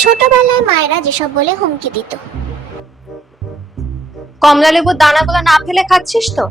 ছোটবেলায় মায়েরা যেসব বলে হুমকি দিত। কমলা লেবুর দানাগুলো না ফেলে খাচ্ছিস তো?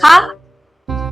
খা।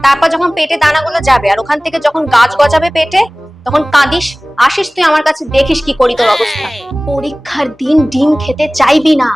তারপর যখন পেটে দানাগুলো যাবে, আর ওখান থেকে যখন গাছ গজাবে পেটে তখন কাঁদিস আসিস তুই আমার কাছে দেখিস কি করি তোর অবস্থা। পরীক্ষার দিন ডিম খেতে চাইবি না।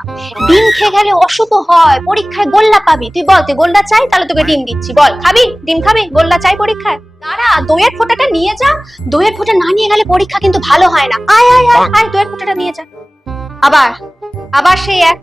ডিম খেয়ে গেলে অশুভ হয় পরীক্ষায় গোল্লা পাবি। তুই বল তুই গোল্লা চাই? তাহলে তোকে ডিম দিচ্ছি। বল খাবি? ডিম খাবি? গোল্লা চাই পরীক্ষায়? দাঁড়া দইয়ের ফোঁটাটা নিয়ে যা। দইয়ের ফোঁটা না নিয়ে গেলে পরীক্ষা কিন্তু ভালো হয় না। আয় আয় আয় আয় দইয়ের ফোঁটাটা নিয়ে যা। আবার আবার সেই এক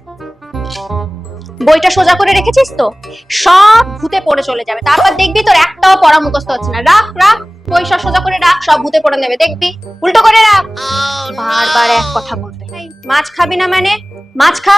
বইটা সোজা করে রেখেছিস তো? সব ভূতে পড়ে চলে যাবে। তারপর দেখবি তোর একটাও পড়া মুখস্থ হচ্ছে না। রাখ রাখ। বই সব সোজা করে রাখ, সব ভূতে পড়ে নেবে দেখবি? উল্টো করে রাখ। বারবার এক কথা বলতে। মাছ খাবি না মানে? মাছ খা।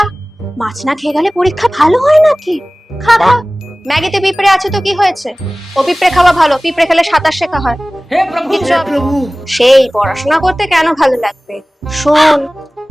মাছ না খেয়ে গেলে পরীক্ষা ভালো হয় নাকি? খা খা। ম্যাগিতে পিঁপড়ে আছে তো কি হয়েছে? ও পিঁপড়ে খাওয়া ভালো পিঁপড়ে খেলে সাঁতার শেখা হয়। হে প্রভু হে প্রভু। সেই পড়াশোনা করতে কেন ভালো লাগবে? শোন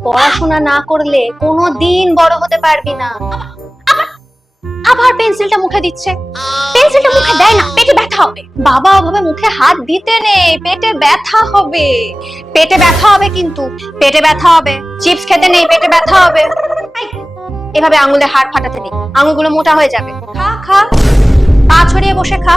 পড়াশোনা না করলে কোনো দিন বড় হতে পারবি না। আবার পেন্সিলটা মুখে দিচ্ছে। পেন্সিলটা মুখে দেয় না পেটে ব্যথা হবে। বাবা ওভাবে মুখে হাত দিতে নেই পেটে ব্যথা হবে। পেটে ব্যথা হবে কিন্তু পেটে ব্যথা হবে। চিপস খেতে নেই পেটে ব্যথা এভাবে আঙুলে হাড় ফাটাতে নেই। আঙুলগুলো মোটা হয়ে যাবে। খা খা। পা ছড়িয়ে বসে খা।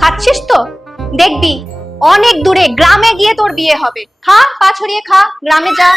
খাচ্ছিস তো? দেখবি, অনেক দূরে গ্রামে গিয়ে তোর বিয়ে হবে। খা, পা ছড়িয়ে খা। গ্রামে যা।